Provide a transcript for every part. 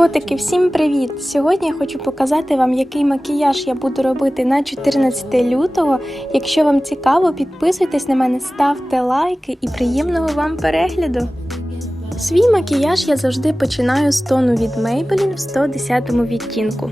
Котики, всім привіт! Сьогодні я хочу показати вам, який макіяж я буду робити на 14 лютого. Якщо вам цікаво, підписуйтесь на мене, ставте лайки і приємного вам перегляду. Свій макіяж я завжди починаю з тону від Maybelline в 110 відтінку.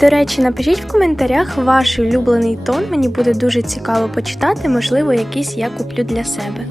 До речі, напишіть в коментарях ваш улюблений тон, мені буде дуже цікаво почитати, можливо, якийсь я куплю для себе.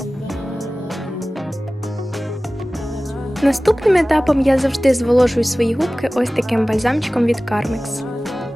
Наступним етапом я завжди зволожую свої губки ось таким бальзамчиком від Carmex.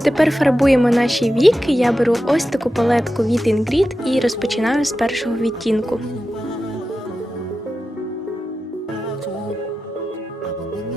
Тепер фарбуємо наші віки, я беру ось таку палетку від Ingrid і розпочинаю з першого відтінку.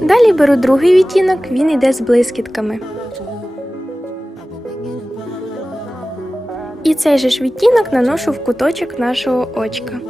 Далі беру другий відтінок, він йде з блискітками. І цей же ж відтінок наношу в куточок нашого очка.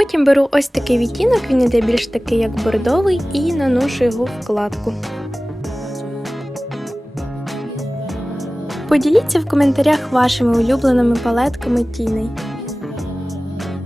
Потім беру ось такий відтінок, він іде більш такий як бордовий, і наношу його вкладку. Поділіться в коментарях вашими улюбленими палетками тіней.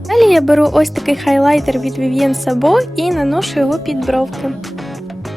Далі я беру ось такий хайлайтер від Vivien Sabo і наношу його під бровки.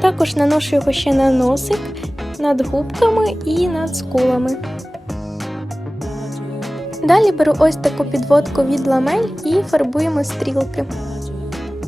Також наношу його ще на носик, над губками і над скулами. Далі беру ось таку підводку від ламель і фарбуємо стрілки.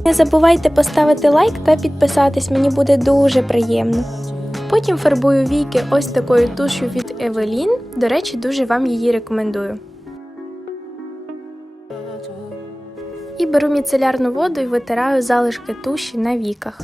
Не забувайте поставити лайк та підписатись, мені буде дуже приємно. Потім фарбую війки ось такою тушю від Evelyn. До речі, дуже вам її рекомендую. І беру міцелярну воду і витираю залишки туші на віках.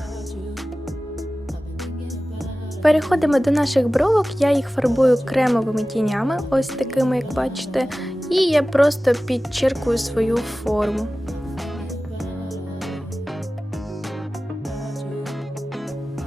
Переходимо до наших бровок, я їх фарбую кремовими тінями, ось такими, як бачите, і я просто підчеркую свою форму.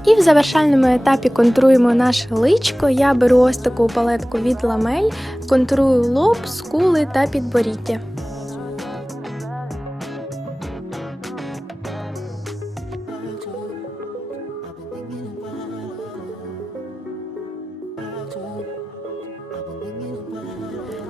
І в завершальному етапі контруємо наше личко. Я беру ось таку палетку від ламель, контурую лоб, скули та підборіддя.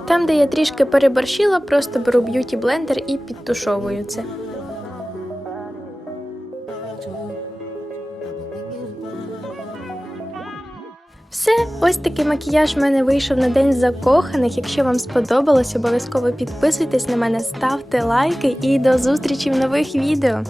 Там, де я трішки переборщила, просто беру б'юті блендер і підтушовую це. Все, ось такий макіяж в мене вийшов на день закоханих. Якщо вам сподобалось, обов'язково підписуйтесь на мене, ставте лайки і до зустрічі в нових відео.